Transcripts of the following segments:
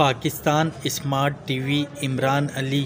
Pakistan smart TV Imran Ali.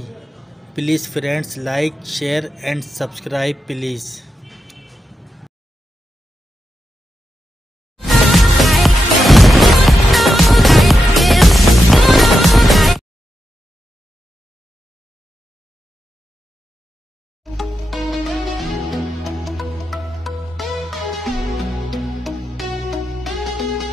Please friends like share and subscribe please.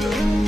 you.